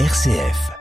RCF.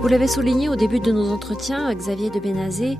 Vous l'avez souligné au début de nos entretiens, Xavier de Bénazé,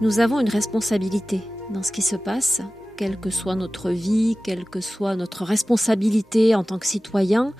nous avons une responsabilité dans ce qui se passe, quelle que soit notre vie, quelle que soit notre responsabilité en tant que citoyen.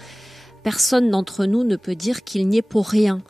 Personne d'entre nous ne peut dire qu'il n'y est pour rien.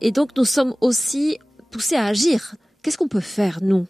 Et donc nous sommes aussi poussés à agir. Qu'est-ce qu'on peut faire, nous?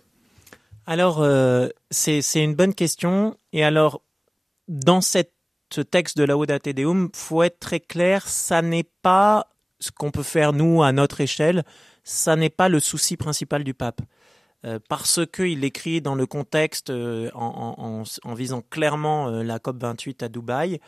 Alors, euh, c'est une bonne question. Et alors, dans ce texte de Laudate Deum, faut être très clair, ça n'est pas ce qu'on peut faire, nous, à notre échelle, ça n'est pas le souci principal du pape. Euh, parce qu'il écrit dans le contexte euh, en, visant clairement la COP28 à Dubaï.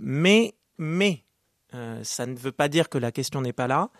mais mais ça ne veut pas dire que la question n'est pas là.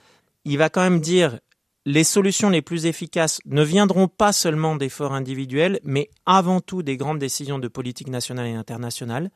Il va quand même dire les solutions les plus efficaces ne viendront pas seulement d'efforts individuels, mais avant tout des grandes décisions de politique nationale et internationale.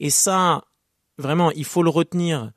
Et ça, vraiment, il faut le retenir.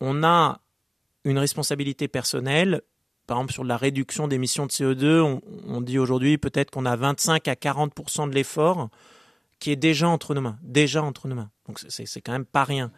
On a une responsabilité personnelle. Par exemple, sur la réduction d'émissions de CO2, on, dit aujourd'hui peut-être qu'on a 25 à 40% de l'effort qui est déjà entre nos mains. Déjà entre nos mains. Donc c'est quand même pas rien.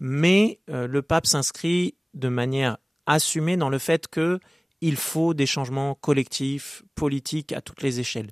Mais euh, le pape s'inscrit de manière assumée dans le fait que il faut des changements collectifs, politiques à toutes les échelles.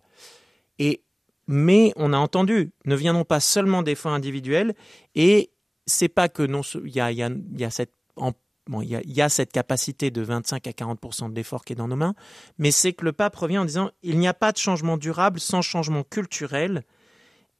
Et mais on a entendu, ne viendront pas seulement des fonds individuels, et c'est pas que non, il y, a, cette capacité de 25 à 40 de l'effort qui est dans nos mains, mais c'est que le pape revient en disant il n'y a pas de changement durable sans changement culturel,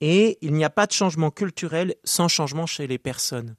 et il n'y a pas de changement culturel sans changement chez les personnes.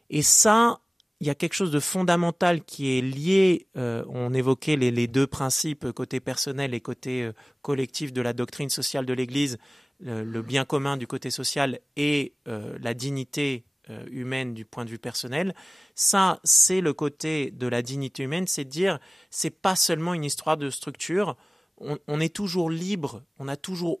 Et ça, il y a quelque chose de fondamental qui est lié, euh, on évoquait les, deux principes, côté personnel et côté euh, collectif de la doctrine sociale de l'Église, le, bien commun du côté social et euh, la dignité humaine du point de vue personnel. Ça, c'est le côté de la dignité humaine, c'est dire, c'est pas seulement une histoire de structure, on, est toujours libre, on a toujours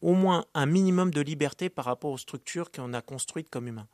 au moins un minimum de liberté par rapport aux structures qu'on a construites comme humains.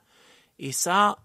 Et ça,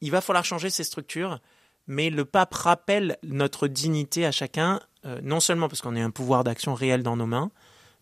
il va falloir changer ces structures, mais le pape rappelle notre dignité à chacun, euh, non seulement parce qu'on a un pouvoir d'action réel dans nos mains,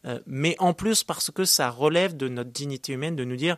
euh, mais en plus parce que ça relève de notre dignité humaine de nous dire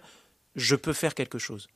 je peux faire quelque chose.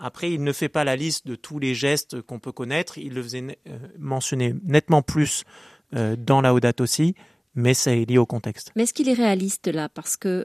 Après, il ne fait pas la liste de tous les gestes qu'on peut connaître, il le faisait euh, mentionner nettement plus dans la Audate aussi, mais c'est lié au contexte. Mais est-ce qu'il est réaliste là? Parce que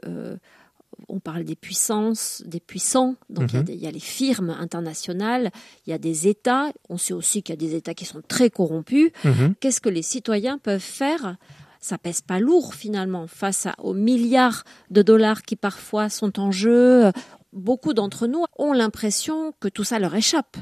on parle des puissances, des puissants, donc il, y a, mhm. les firmes internationales, il y a des États, on sait aussi qu'il y a des États qui sont très corrompus. Mhm. Qu'est-ce que les citoyens peuvent faire? Ça pèse pas lourd finalement face aux milliards de dollars qui parfois sont en jeu. Beaucoup d'entre nous ont l'impression que tout ça leur échappe.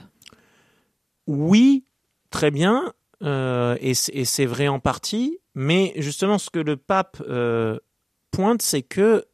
Oui, très bien, euh, et c'est vrai en partie, mais justement ce que le pape euh, pointe, c'est que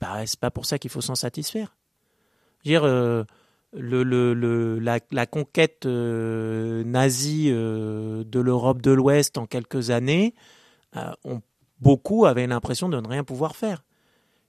bah, c'est pas pour ça qu'il faut s'en satisfaire. dire, euh, la, conquête euh, nazie euh, de l'Europe de l'Ouest en quelques années, on, beaucoup avaient l'impression de ne rien pouvoir faire.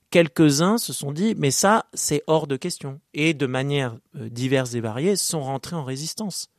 Quelques-uns se sont dit, mais ça, c'est hors de question. Et de manière diverse et variée, sont rentrés en résistance.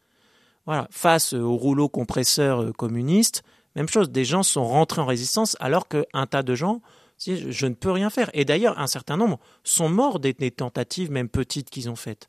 Voilà. Face au rouleau compresseur communiste, même chose, des gens sont rentrés en résistance alors qu'un tas de gens je ne peux rien faire. Et d'ailleurs, un certain nombre sont morts des, tentatives, même petites, qu'ils ont faites.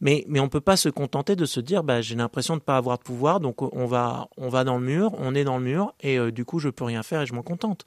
Mais, on ne peut pas se contenter de se dire bah, j'ai l'impression de ne pas avoir de pouvoir, donc on va, on va dans le mur, on est dans le mur, et euh, du coup, je ne peux rien faire et je m'en contente.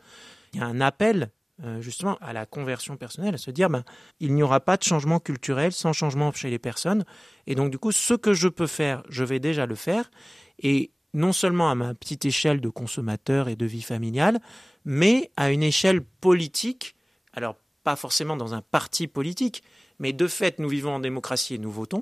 Il y a un appel euh, justement à la conversion personnelle, à se dire bah, il n'y aura pas de changement culturel sans changement chez les personnes. Et donc, du coup, ce que je peux faire, je vais déjà le faire. Et non seulement à ma petite échelle de consommateur et de vie familiale, mais à une échelle politique, alors pas forcément dans un parti politique, mais de fait, nous vivons en démocratie et nous votons.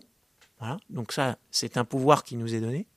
Voilà. Donc ça, c'est un pouvoir qui nous est donné.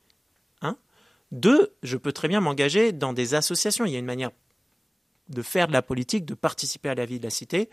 Un. Deux, je peux très bien m'engager dans des associations. Il y a une manière de faire de la politique, de participer à la vie de la cité,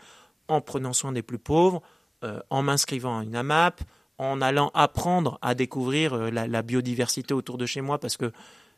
en prenant soin des plus pauvres, euh, en m'inscrivant à une AMAP, en allant apprendre à découvrir euh, la, biodiversité autour de chez moi, parce que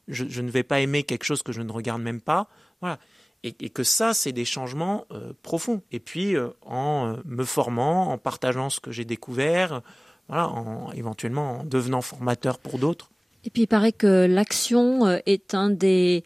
je, je, ne vais pas aimer quelque chose que je ne regarde même pas. Voilà et, que ça, c'est des changements euh, profonds. Et puis, euh, en euh, me formant, en partageant ce que j'ai découvert, voilà, en, éventuellement en devenant formateur pour d'autres. Et puis, il paraît que l'action est un des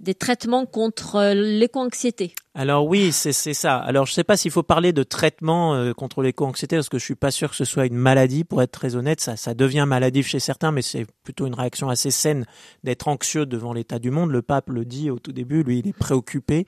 des traitements contre l'éco-anxiété. Alors oui, c'est ça. Alors je ne sais pas s'il faut parler de traitement euh, contre l'éco-anxiété parce que je suis pas sûr que ce soit une maladie. Pour être très honnête, ça, ça devient maladif chez certains, mais c'est plutôt une réaction assez saine d'être anxieux devant l'état du monde. Le pape le dit au tout début, lui, il est préoccupé.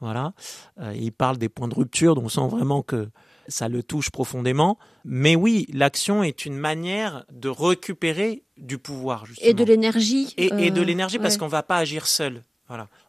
Voilà, euh, il parle des points de rupture, donc on sent vraiment que ça le touche profondément. Mais oui, l'action est une manière de récupérer du pouvoir justement. et de l'énergie. Et, de euh, l'énergie parce qu'on va pas agir seul.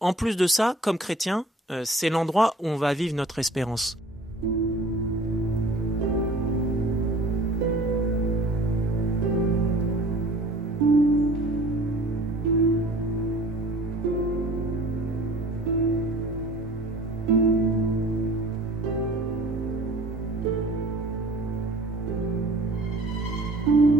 En plus de ça, comme chrétien, euh, c'est l'endroit où on va vivre notre espérance.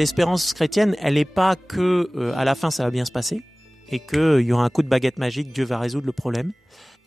L'espérance chrétienne, elle n'est pas que euh, à la fin ça va bien se passer et qu'il euh, y aura un coup de baguette magique, Dieu va résoudre le problème.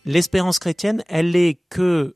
L'espérance chrétienne, elle est que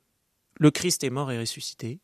le Christ est mort et ressuscité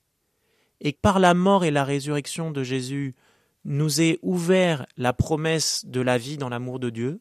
et par la mort et la résurrection de Jésus nous est ouvert la promesse de la vie dans l'amour de Dieu.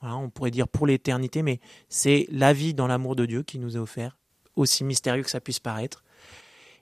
on pourrait dire pour l'éternité, mais c'est la vie dans l'amour de Dieu qui nous est offert, aussi mystérieux que ça puisse paraître.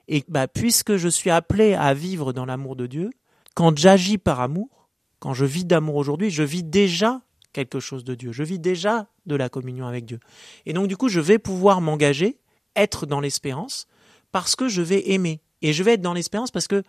Et bah, puisque je suis appelé à vivre dans l'amour de Dieu, quand j'agis par amour, quand je vis d'amour aujourd'hui, je vis déjà quelque chose de Dieu, je vis déjà de la communion avec Dieu. Et donc du coup, je vais pouvoir m'engager, être dans l'espérance, parce que je vais aimer. Et je vais être dans l'espérance parce que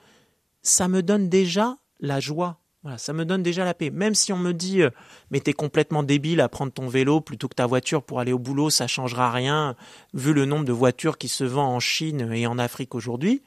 ça me donne déjà la joie. Voilà, ça me donne déjà la paix. Même si on me dit, euh, mais t'es complètement débile à prendre ton vélo plutôt que ta voiture pour aller au boulot, ça changera rien, vu le nombre de voitures qui se vendent en Chine et en Afrique aujourd'hui.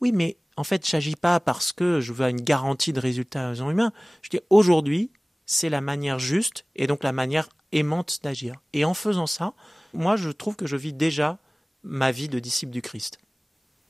Oui, mais en fait, je n'agis pas parce que je veux une garantie de résultats humains. Je dis aujourd'hui, c'est la manière juste et donc la manière aimante d'agir. Et en faisant ça, moi, je trouve que je vis déjà ma vie de disciple du Christ.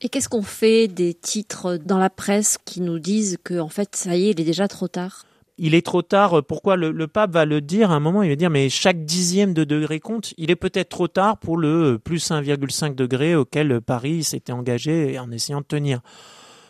Et qu'est-ce qu'on fait des titres dans la presse qui nous disent que, en fait, ça y est, il est déjà trop tard? Il est trop tard. Pourquoi le, pape va le dire à un moment Il va dire mais chaque dixième de degré compte. Il est peut-être trop tard pour le plus 1,5 degré auquel Paris s'était engagé en essayant de tenir.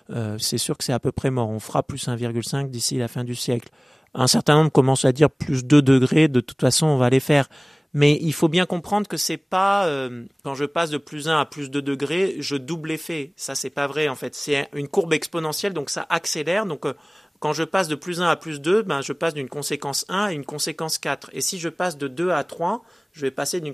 Euh, c'est sûr que c'est à peu près mort. On fera plus 1,5 d'ici la fin du siècle. Un certain nombre commencent à dire plus 2 degrés, de toute façon on va les faire. Mais il faut bien comprendre que c'est pas euh, quand je passe de plus 1 à plus 2 degrés, je double l'effet. Ça c'est pas vrai en fait. C'est une courbe exponentielle donc ça accélère. Donc euh, quand je passe de plus 1 à plus 2, ben, je passe d'une conséquence 1 à une conséquence 4. Et si je passe de 2 à 3, je vais passer d'une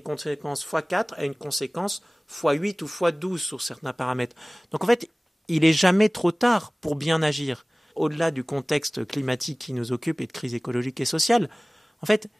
conséquence x4 à une conséquence x8 ou x12 sur certains paramètres. Donc en fait, il est jamais trop tard pour bien agir. Au-delà du contexte climatique qui nous occupe et de crise écologique et sociale, en fait,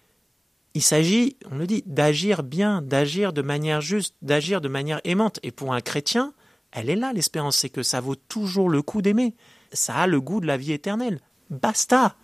il s'agit, on le dit, d'agir bien, d'agir de manière juste, d'agir de manière aimante. Et pour un chrétien, elle est là, l'espérance, c'est que ça vaut toujours le coup d'aimer. Ça a le goût de la vie éternelle. Basta.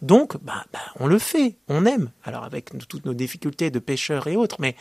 Donc, bah, bah, on le fait, on aime. Alors avec toutes nos difficultés de pêcheurs et autres, mais,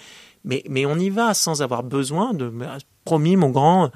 mais, mais on y va sans avoir besoin de... Promis, mon grand,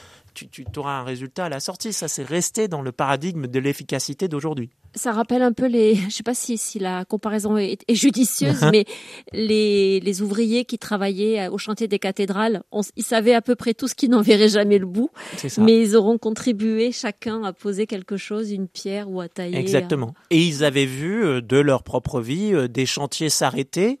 tu, tu auras un résultat à la sortie. Ça, c'est resté dans le paradigme de l'efficacité d'aujourd'hui. Ça rappelle un peu les, je sais pas si, si la comparaison est, judicieuse, mais les, les, ouvriers qui travaillaient au chantier des cathédrales, ils savaient à peu près tout ce qui n'en verrait jamais le bout, mais ils auront contribué chacun à poser quelque chose, une pierre ou à tailler. Exactement. Et ils avaient vu euh, de leur propre vie euh, des chantiers s'arrêter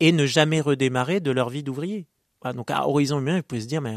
et ne jamais redémarrer de leur vie d'ouvrier. donc à horizon humain, vous pouvez se dire, mais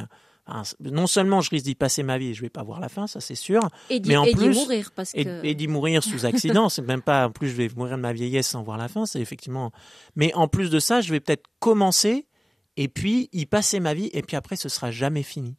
non seulement je risque d'y passer ma vie et je vais pas voir la fin, ça c'est sûr, et mais en plus mourir parce que... et, d'y mourir sous accident, c'est même pas en plus je vais mourir de ma vieillesse sans voir la fin, c'est effectivement. Mais en plus de ça, je vais peut-être commencer et puis y passer ma vie et puis après ce sera jamais fini.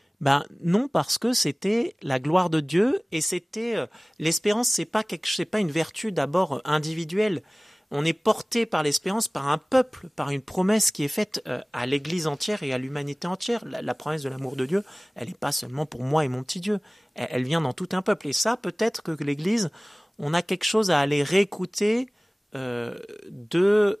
Ben non parce que c'était la gloire de Dieu et c'était euh, l'espérance, c'est pas quelque, c'est pas une vertu d'abord individuelle on est porté par l'espérance, par un peuple, par une promesse qui est faite euh, à l'Église entière et à l'humanité entière. La, promesse de l'amour de Dieu, elle n'est pas seulement pour moi et mon petit Dieu, elle, vient dans tout un peuple. Et ça, peut-être que l'Église, on a quelque chose à aller réécouter euh, de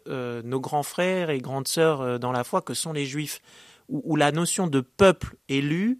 euh, nos grands frères et grandes sœurs dans la foi que sont les Juifs, où, la notion de peuple élu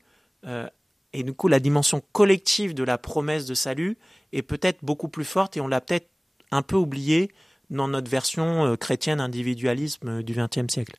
et du coup la dimension collective de la promesse de salut est peut-être beaucoup plus forte et on l'a peut-être un peu oublié dans notre version euh, chrétienne individualisme euh, du XXe siècle.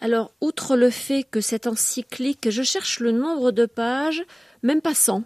Alors, outre le fait que cette encyclique, je cherche le nombre de pages, même pas 100,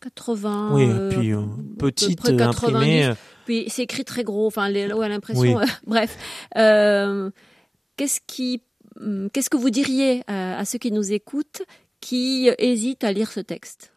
80. Oui, puis euh, petite imprimée Puis c'est écrit très gros, enfin, les, ouais, l'impression. bref, euh, qu'est-ce qui, hum, qu'est-ce que vous diriez à, ceux qui nous écoutent qui hésitent à lire ce texte?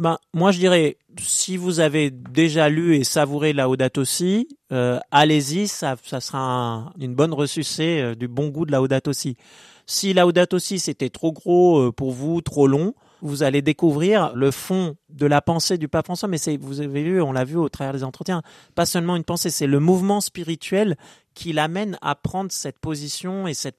Ben, moi, je dirais, si vous avez déjà lu et savouré Laudato Si, euh, allez-y, ça, sera une bonne ressucée euh, du bon goût de Laudato Si. Si Laudato Si c'était trop gros euh, pour vous, trop long, vous allez découvrir le fond de la pensée du pape François. Mais vous avez vu, on l'a vu au travers des entretiens, pas seulement une pensée, c'est le mouvement spirituel qui l'amène à prendre cette position et cette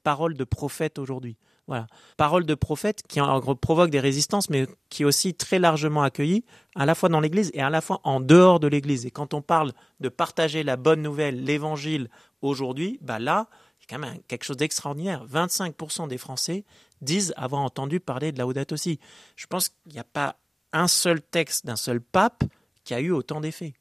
parole de prophète aujourd'hui. Voilà. Parole de prophète qui provoque des résistances, mais qui est aussi très largement accueillie, à la fois dans l'Église et à la fois en dehors de l'Église. Et quand on parle de partager la bonne nouvelle, l'Évangile aujourd'hui, bah là, c'est quand même quelque chose d'extraordinaire. 25% des Français disent avoir entendu parler de la Laudato aussi. Je pense qu'il n'y a pas un seul texte d'un seul pape qui a eu autant d'effets.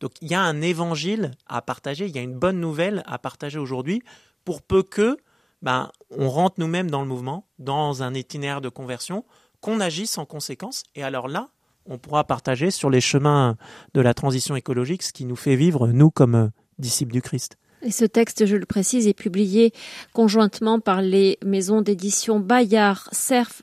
Donc il y a un évangile à partager, il y a une bonne nouvelle à partager aujourd'hui, pour peu que ben, on rentre nous-mêmes dans le mouvement, dans un itinéraire de conversion, qu'on agisse en conséquence. Et alors là, on pourra partager sur les chemins de la transition écologique ce qui nous fait vivre, nous, comme euh, disciples du Christ. Et ce texte, je le précise, est publié conjointement par les maisons d'édition Bayard, Cerf,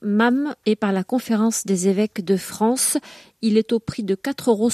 MAM et par la Conférence des évêques de France. Il est au prix de 4,50 euros,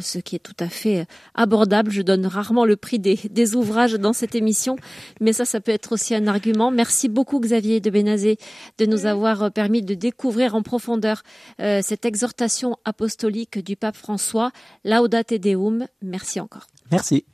ce qui est tout à fait abordable. Je donne rarement le prix des, ouvrages dans cette émission, mais ça, ça peut être aussi un argument. Merci beaucoup, Xavier de Bénazé, de nous avoir permis de découvrir en profondeur euh, cette exhortation apostolique du pape François. Laudate Deum. Merci encore. Merci.